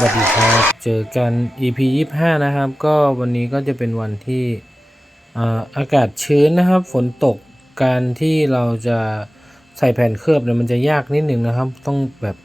สวัสดีครับ เจอกัน EP 25 นะครับ ก็วันนี้ก็จะเป็นวันที่อากาศชื้นนะครับ ฝนตกการที่เราจะใส่แผ่นเคลือบเนี่ยมันจะยากนิดหนึ่งนะครับ ต้องแบบ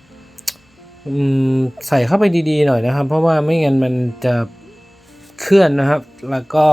ใส่เข้าไปดีๆหน่อยนะครับ เพราะว่าไม่งั้นมันจะเคลื่อนนะครับ แล้วก็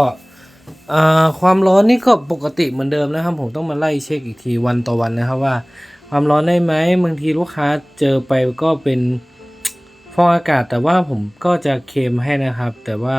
ความร้อนนี่ก็ปกติเหมือนเดิมนะครับ ผมต้องมาไล่เช็คอีกทีวันต่อวันนะครับว่า ความร้อนได้ไหมบางทีลูกค้าเจอไปก็เป็น ฟองอากาศแต่ว่าผมก็จะเคลมให้นะครับ แต่ว่า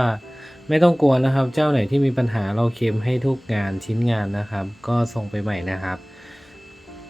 ไม่ต้องกลัวนะครับ เจ้าไหนที่มีปัญหาเราเคลมให้ทุกงานชิ้นงานนะครับ ก็ส่งไปใหม่นะครับ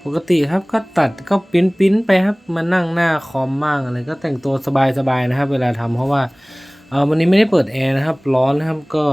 ปกติครับก็ตัดก็ปิ้นปิ้นไปครับมานั่งหน้าคอมบ้างอะไรก็แต่งตัวสบายๆนะครับ เวลาทำเพราะว่าเออวันนี้ไม่ได้เปิดแอร์นะครับ ร้อนนะครับก็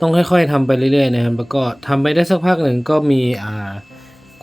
ต้องค่อยๆทำไปเรื่อยๆนะครับแล้วก็ทำไปได้สักพักหนึ่งก็มีอ่า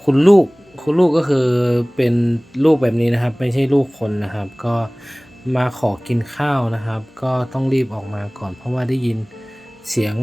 คุณลูก คุณลูกก็คือเป็นลูกแบบนี้นะครับ ไม่ใช่ลูกคนนะครับ ก็มาขอกินข้าวนะครับ ก็ต้องรีบออกมาก่อน เพราะว่าได้ยินเสียง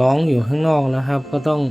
ร้องอยู่ข้างนอกนะครับ ก็ต้อง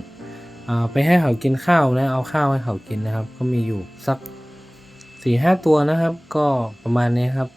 อไปให้เขากินข้าวนะ เอาข้าวให้เขากินนะครับ ก็มีอยู่สักสี่ห้าตัวนะครับ ก็ประมาณนี้ครับ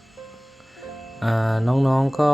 น้องๆก็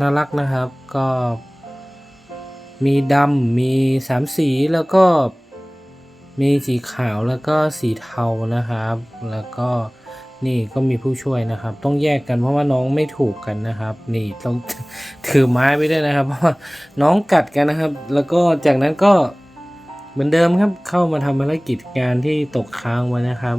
น่ารักนะครับ ก็มีดำมีสามสีแล้วก็ มีสีขาวแล้วก็สีเทานะครับ แล้วก็นี่ก็มีผู้ช่วยนะครับ ต้องแยกกันเพราะว่าน้องไม่ถูกกันนะครับ นี่ต้องถือไม้ไปด้วยนะครับ เพราะว่าน้องกัดกันนะครับ แล้วก็จากนั้นก็เหมือนเดิมครับเข้ามาทำภารกิจงานที่ตกค้างไว้นะครับ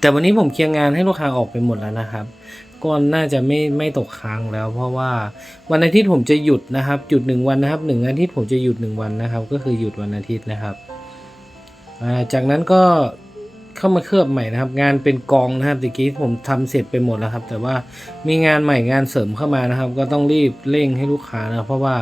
แต่วันนี้ผมเคลียร์งานให้ลูกค้าออกไปหมดแล้วนะครับก็น่าจะไม่ไม่ตกค้างแล้ว เพราะว่าวันอาทิตย์ผมจะหยุดนะครับ หยุดหนึ่งวันนะครับหนึ่งอาทิตย์ผมจะหยุดหนึ่งวันนะครับ ก็คือหยุดวันอาทิตย์นะครับ จากนั้นก็เข้ามาเคลือบใหม่นะครับ งานเป็นกองนะครับตะกี้ผมทำเสร็จไปหมดแล้วครับ แต่ว่ามีงานใหม่งานเสริมเข้ามานะครับ ก็ต้องรีบเร่งให้ลูกค้านะเพราะว่า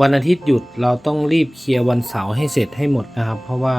วันอาทิตย์หยุดเราต้องรีบเคลียร์วันเสาร์ให้เสร็จให้หมดนะครับ เพราะว่า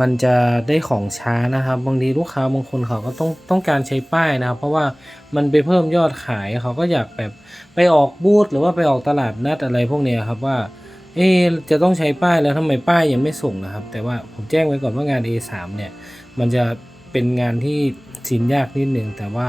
มันจะได้ของช้านะครับ บางทีลูกค้าบางคนเขาก็ต้องต้องการใช้ป้ายนะครับ เพราะว่ามันไปเพิ่มยอดขายเขาก็อยากแบบไปออกบูธหรือว่าไปออกตลาดนัดอะไรพวกนี้ครับว่า เอจะต้องใช้ป้ายแล้วทำไมป้ายยังไม่ส่งนะครับ แต่ว่าผมแจ้งไว้ก่อนว่างาน A3 เนี่ย มันจะเป็นงานที่สินยากนิดนึง แต่ว่า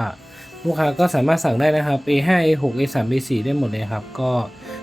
ลูกค้าก็สามารถสั่งได้นะครับ A5 A6 A3 A4 ได้หมดเลยครับ ก็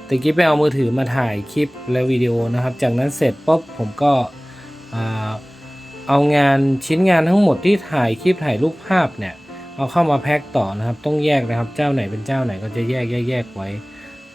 ตะกี้ไปเอามือถือมาถ่ายคลิปและวิดีโอนะครับ จากนั้นเสร็จปุ๊บผมก็เอางานชิ้นงานทั้งหมดที่ถ่ายคลิปถ่ายรูปภาพเนี่ย เอาเข้ามาแพ็คต่อนะครับ ต้องแยกนะครับ เจ้าไหนเป็นเจ้าไหนก็จะแยกแยกแยกไว้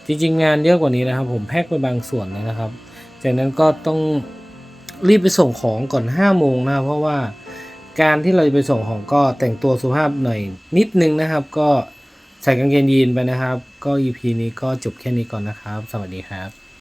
จริงๆงานเยอะกว่านี้นะครับ ผมแพ็คไปบางส่วนเลยนะครับ จากนั้นก็ต้องรีบไปส่งของก่อน5โมงนะครับเพราะว่าการที่เราจะไปส่งของก็แต่งตัวสุภาพหน่อยนิดนึงนะครับ ก็ใส่กางเกงยีนไปนะครับ ก็ EP นี้ก็จบแค่นี้ก่อนนะครับ สวัสดีครับ